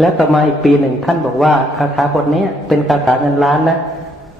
แล้วต่อมาอีกปีหนึ่งท่านบอกว่าคาถาบทนี้เป็นคาถาเงินล้านนะ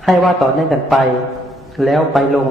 ให้ว่าต่อเนื่องกันไป แล้วไปลง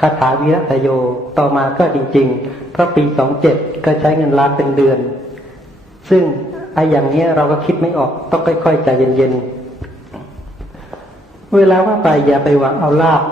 คาถาวีระทโย ต่อมาก็จริงๆ เพราะปีสองเจ็ดก็ใช้เงินล้านเป็นเดือน ซึ่งไอ้อย่างนี้เราก็คิดไม่ออก ต้องค่อยๆใจเย็นๆ เวลาว่าไปอย่าไปหวังเอาลาบ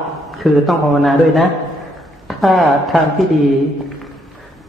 คือต้องภาวนาด้วยนะ ถ้าทางที่ดี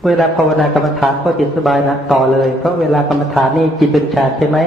เวลาภาวนากรรมฐานก็จิตสบายนะต่อเลย เพราะเวลากรรมฐานนี่จิตเป็นฌานใช่ไหม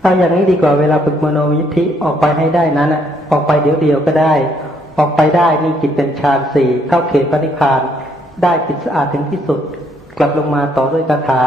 เอาอย่างนี้ดีกว่าเวลาฝึกมโนยิทธิออกไปให้ได้นั้นอะ ออกไปเดี๋ยวเดียวก็ได้ ออกไปได้นี่จิตเป็นฌานสี่เข้าเขตปณิพาน ได้จิตสะอาดถึงที่สุด กลับลงมาต่อด้วยคาถา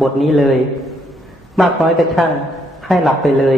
บทนี้เลย มากน้อยก็ช่างให้หลับไปเลย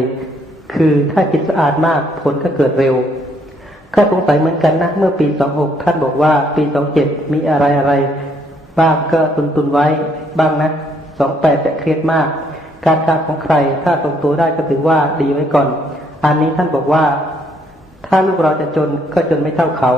คือถ้าจิตสะอาดมากผลก็เกิดเร็วก็สงสัยเหมือนกันนะเมื่อปีสองหกท่านบอกว่าปีสองเจ็ดมีอะไรอะไร บ้างก็ตุนตุนไว้บ้างนะสองแปดจะเครียดมาก การการของใครถ้าทรงตัวได้ก็ถือว่าดีไว้ก่อน อันนี้ท่านบอกว่า ถ้าลูกเราจะจนก็จนไม่เท่าเขา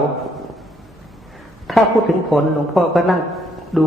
ถ้าพูดถึงผลหลวงพ่อก็นั่งดู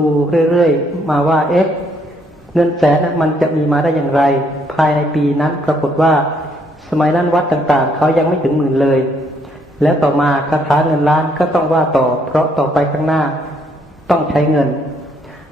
เรื่อยๆ มาว่าเอ๊ะเงินแสนน่ะมันจะมีมาได้อย่างไร ภายในปีนั้นปรากฏว่า สมัยนั้นวัดต่างๆ เขายังไม่ถึงหมื่นเลย แล้วต่อมาคาถาเงินล้านก็ต้องว่าต่อ เพราะต่อไปข้างหน้า ต้องใช้เงิน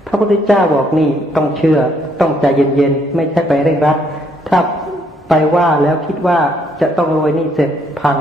พระพุทธเจ้าบอกนี่ต้องเชื่อ ต้องใจเย็นๆ ไม่ใช่ไปเร่งรัด ถ้าไปว่าแล้วคิดว่าจะต้องรวยนี่เสร็จพัง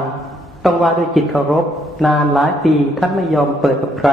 ต้องว่าด้วยจิตเคารพ นานหลายปีท่านไม่ยอมเปิดกับใคร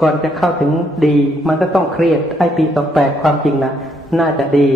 ก่อนจะเข้าถึงดี มันก็ต้องเครียดไอ้ปีสองแปดความจริงนะน่าจะดี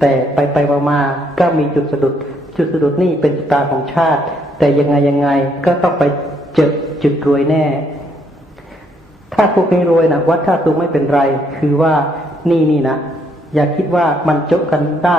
แต่ไปไปมาๆก็มีจุดสะดุด จุดสะดุดนี่เป็นชะตาของชาติ แต่ยังไงยังไงก็ต้องไปเจอจุดรวยแน่ ถ้าพวกนี้รวยนะวัดค่าตัวไม่เป็นไร คือว่านี่นี่นะอย่าคิดว่ามันจบกันได้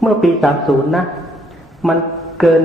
เมื่อปีสามศูนย์นะ มันเกิน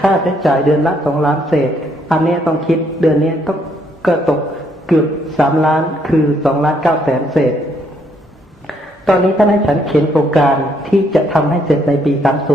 ค่าใช้จ่ายเดือนละสองล้านเศษ อันนี้ต้องคิดเดือนนี้ต้องก็ตกเกือบสามล้านคือสองล้านเก้าแสนเศษ ตอนนี้ท่านให้ฉันเขียนโครงการที่จะทำให้เสร็จในปี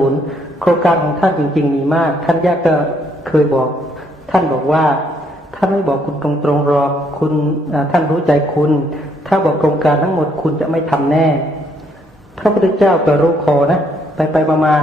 30โครงการของท่านจริง ๆ มีมาก ท่านยากก็เคยบอก ท่านบอกว่า ท่านไม่บอกคุณตรงๆหรอกคุณท่านรู้ใจคุณ ถ้าบอกโครงการทั้งหมดคุณจะไม่ทำแน่ พระพุทธเจ้าก็รู้คอนะ ไปไปมามา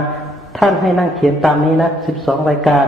ท่านให้นั่งเขียนตามนี้นะ12รายการ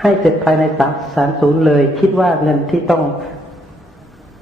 ให้เสร็จภายในสามสามศูนย์เลย คิดว่าเงินที่ต้อง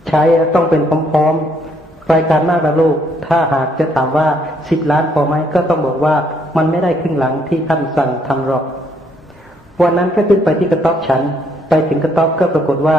ใช้ต้องเป็นพร้อมๆรายการมากนะลูก ถ้าหากจะถามว่าสิบล้านพอไหมก็ต้องบอกว่ามันไม่ได้ครึ่งหลังที่ท่านสั่งทำหรอก วันนั้นก็ขึ้นไปที่กระต๊อบฉัน ไปถึงกระต๊อบก็ปรากฏว่า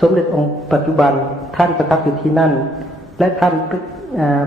สมเด็จองค์ปัจจุบันท่านประทับอยู่ที่นั่น และท่าน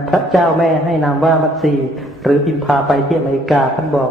พระเจ้าแม่ให้นามว่ามัตสีหรือบิมพาไปที่อเมริกาท่านบอก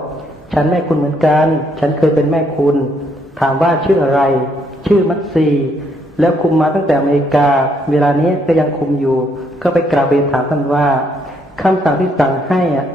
ฉันแม่คุณเหมือนกัน ฉันเคยเป็นแม่คุณ ถามว่าชื่ออะไร ชื่อมัตสีแล้วคุมมาตั้งแต่อเมริกา เวลานี้ก็ยังคุมอยู่ ก็ไปกราบเรียนถามท่านว่าคำสั่งที่สั่งให้อะ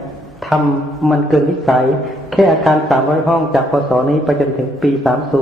ทำมันเกินวิสัย แค่อาคาร300ห้องจากพศนี้ไปจนถึงปี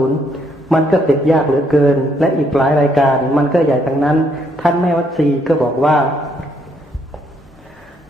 30 มันก็เสร็จยากเหลือเกิน และอีกหลายรายการ มันก็ใหญ่ทั้งนั้น ท่านแม่วัดซีก็บอกว่า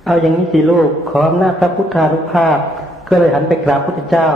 เอาอย่างนี้สิลูกขออำนาจพระพุทธานุภาพ ก็เลยหันไปกราบพุทธเจ้า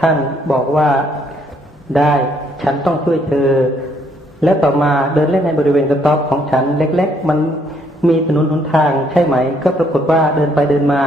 ท่านบอกว่าได้ฉันต้องช่วยเธอ และต่อมาเดินเล่นในบริเวณกระต๊อบของฉันเล็ก ๆ มันมีถนนหนทางใช่ไหม ก็ปรากฏว่าเดินไปเดินมา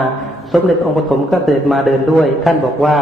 สมเด็จองค์ปฐมก็เดินมาเดินด้วย ท่านบอกว่า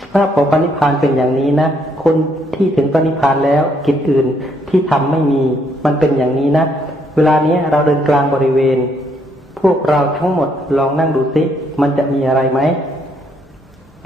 สภาพของปณิพานเป็นอย่างนี้นะ คน ที่ถึงปณิพานแล้วกิจอื่นที่ทำไม่มี มันเป็นอย่างนี้นะ เวลานี้เราเดินกลางบริเวณ พวกเราทั้งหมดลองนั่งดูซิ มันจะมีอะไรไหม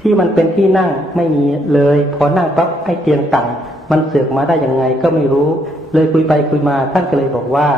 ที่มันเป็นที่นั่งไม่มีเลย พอนั่งปั๊บไอ้เตียงต่างมันเสือกมาได้ยังไงก็ไม่รู้ เลยคุยไปคุยมาท่านก็เลยบอกว่า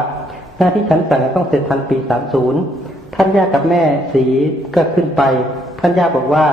หน้าที่ฉันสั่งต้องเสร็จทันปี30ท่านย่ากับแม่สีก็ขึ้นไป ท่านย่าบอกว่า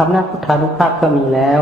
อำนาจพุทธานุภาพก็มีแล้ว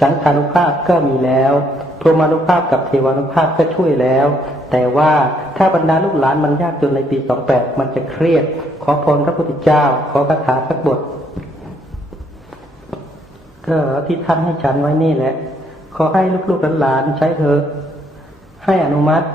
สังขานุภาพก็มีแล้วพรหมานุภาพกับเทวานุภาพก็ช่วยแล้ว แต่ว่าถ้าบรรดาลูกหลานมันยากจนในปี28มันจะเครียด ขอพรพระพุทธเจ้า ขอคาถาสักบท ก็ที่ท่านให้ฉันไว้นี่แหละ ขอให้ลูกๆหลานใช้เถอะให้อนุมัติ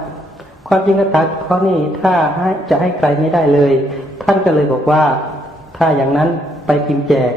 ความจริงคาถาเฉพาะนี่ถ้าให้จะให้ใครไม่ได้เลย ท่านก็เลยบอกว่า ถ้าอย่างนั้นไปพิมพ์แจก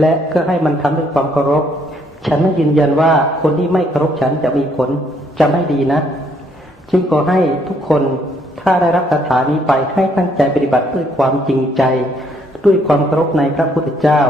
และก็ให้มันทำด้วยความเคารพ ฉันไม่ยืนยันว่าคนที่ไม่เคารพฉันจะมีผลจะไม่ดีนะ จึงขอให้ทุกคนถ้าได้รับคาถานี้ไปให้ตั้งใจปฏิบัติด้วยความจริงใจ ด้วยความเคารพในพระพุทธเจ้า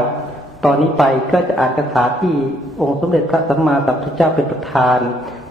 ตอนนี้ไปก็จะอ่านคาถาที่องค์สมเด็จพระสัมมาสัมพุทธเจ้าเป็นประธาน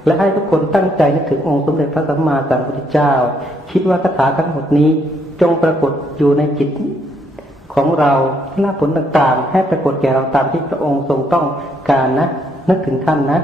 และให้ทุกคนตั้งใจนึกถึงองค์สมเด็จพระสัมมาสัมพุทธเจ้า คิดว่าคาถาทั้งหมดนี้จงปรากฏอยู่ในจิต ของเราลาผลต่างๆ ให้ปรากฏแก่เราตามที่พระองค์ทรงต้องการนะนึกถึงท่านนะ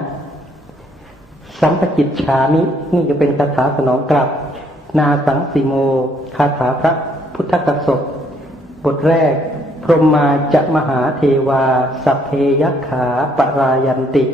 สัมปจิตฉามินี่จะเป็นคาถาสนองกลับ นาสังสีโม คาถาพระพุทธกสบทแรก พรหมาจะมหาเทวา สัพเพยักขาปรายันติ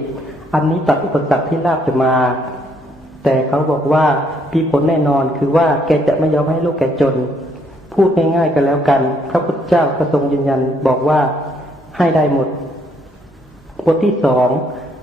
อันนี้ตัดอุปสรรคที่ลาบจะมา แต่เขาบอกว่ามีผลแน่นอนคือว่าแกจะไม่ยอมให้ลูกแกจน พูดง่ายๆกันแล้วกัน พระพุทธเจ้าก็ทรงยืนยันบอกว่าให้ได้หมดบทที่สอง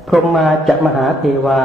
พรหมาจะมหาเทวา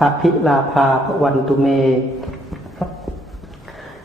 อภิลาภาพวันตุเม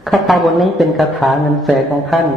คาถาบทนี้เป็นคาถาเงินแสนของท่าน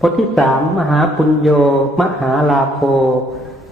บทที่สามมหาปุญโย มหาลาโภ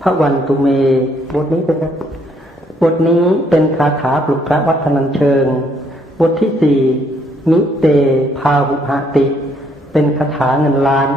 พระวันตุเม บทนี้เป็นบทนี้เป็นคาถาปลุกพระวัฒนันเชิง บทที่สี่มิเตพาหุหติ เป็นคาถาเงินล้าน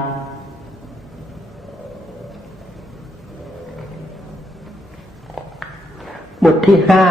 บทที่ห้า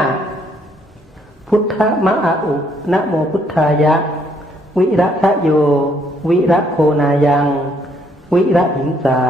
พุทธมะอาอุนะโมพุทธายะ วิระทะโย วิระโคนายัง วิระหิงสา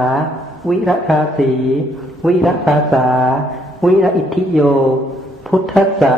วิระคาสี วิระคาสา วิระอิทธิโย พุทธัสสะ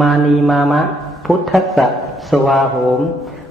มานีมามะ พุทธัสสะสวาโหม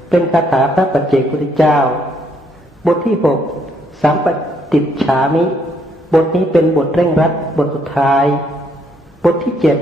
เป็นคาถาพระปัจเจกพุทธเจ้า บทที่หกสัมปติฉามิ บทนี้เป็นบทเร่งรัดบทสุดท้าย บทที่เจ็ด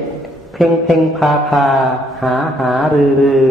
เพ่งเพ่งพาพา หาหารือรือ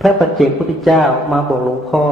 พระปัจเจกพุทธเจ้ามาบอกหลวงพ่อ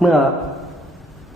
เมื่อ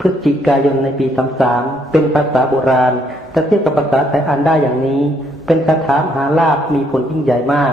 พฤศจิกายนในปีสามสามเป็นภาษาโบราณแต่เทียบกับภาษาไทยอ่านได้อย่างนี้ เป็นคาถามหาลาบมีผลยิ่งใหญ่มาก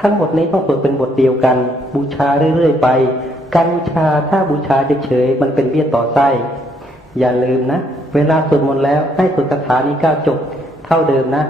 ทั้งหมดนี้ต้องเปิดเป็นบทเดียวกัน บูชาเรื่อยๆไป การบูชาถ้าบูชาเฉยๆมันเป็นเบี้ยต่อไส้ อย่าลืมนะ เวลาสวดมนต์แล้วให้สวดคาถานี้เก้าจบเท่าเดิมนะ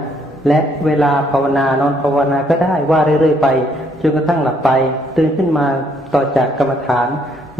และเวลาภาวนานอนภาวนาก็ได้ว่าเรื่อยๆไปจนกระทั่งหลับไป ตื่นขึ้นมาต่อจากกรรมฐาน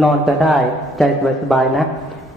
นอนจะได้ใจสบายๆนะ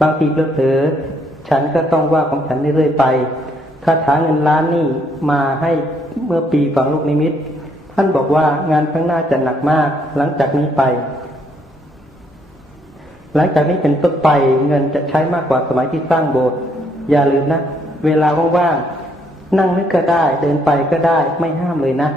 บางทีเพลอๆฉันก็ต้องว่าของฉันเรื่อยๆไปคาถาเงินล้านนี่มาให้เมื่อปีฝังลูกนิมิต ท่านบอกว่างานข้างหน้าจะหนักมากหลังจากนี้ไป หลังจากนี้เป็นต้นไปเงินจะใช้มากกว่าสมัยที่สร้างโบสถ์อย่าลืมนะ เวลาว่างๆนั่งนึกก็ได้ เดินไปก็ได้ไม่ห้ามเลยนะ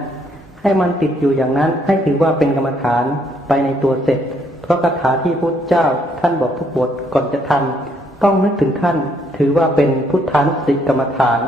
ให้มันติดอยู่อย่างนั้นให้ถือว่าเป็นกรรมฐานไปในตัวเสร็จ เพราะคาถาที่พุทธเจ้าท่านบอกทุกบทก่อนจะทำต้องนึกถึงท่านถือว่าเป็นพุทธานุสติกรรมฐาน